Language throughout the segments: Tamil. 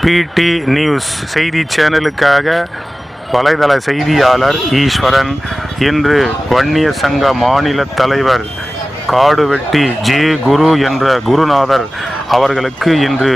பிடி நியூஸ் செய்தி சேனலுக்காக வலைதள செய்தியாளர் ஈஸ்வரன் இன்று வன்னிய சங்க மாநில தலைவர் காடுவெட்டி ஜே குரு என்ற குருநாதர் அவர்களுக்கு இன்று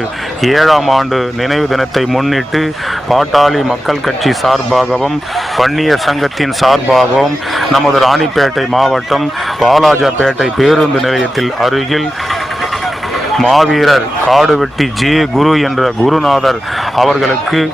ஏழாம் ஆண்டு நினைவு தினத்தை முன்னிட்டு பாட்டாளி மக்கள் கட்சி சார்பாகவும் வன்னிய சங்கத்தின் சார்பாகவும் நமது ராணிப்பேட்டை மாவட்டம் வாலாஜாபேட்டை பேருந்து நிலையத்தில் அருகில் மாவீரர் காடுவெட்டி ஜே குரு என்ற குருநாதர் அவர்களுக்கு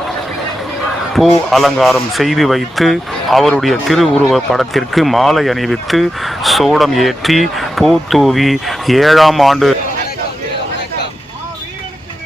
பூ அலங்காரம் செய்து வைத்து அவருடைய திருவுருவ படத்திற்கு மாலை அணிவித்து சூடம் ஏற்றி பூ தூவி ஏழாம் ஆண்டு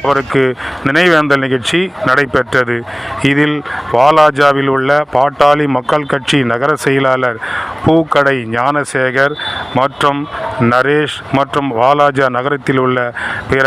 அவருக்கு நினைவேந்தல் நிகழ்ச்சி நடைபெற்றது. இதில் வாலாஜாவில் உள்ள பாட்டாளி மக்கள் கட்சி நகர செயலாளர் பூக்கடை ஞானசேகர் மற்றும் நரேஷ் மற்றும் வாலாஜா நகரத்தில் உள்ள பிற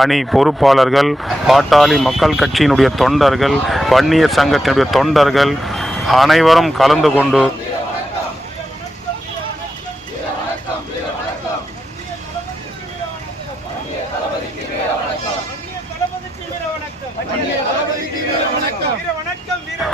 அணி பொறுப்பாளர்கள் பாட்டாளி மக்கள் கட்சியினுடைய தொண்டர்கள் வன்னியர் சங்கத்தினுடைய தொண்டர்கள் அனைவரும் கலந்து கொண்டு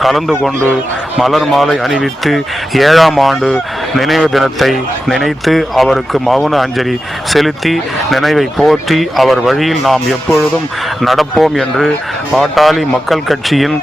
கலந்து கொண்டு மலர் மாலை அணிவித்து ஏழாம் ஆண்டு நினைவு தினத்தை நினைத்து அவருக்கு மௌன அஞ்சலி செலுத்தி நினைவை போற்றி அவர் வழியில் நாம் எப்பொழுதும் நடப்போம் என்று பாட்டாளி மக்கள் கட்சியின்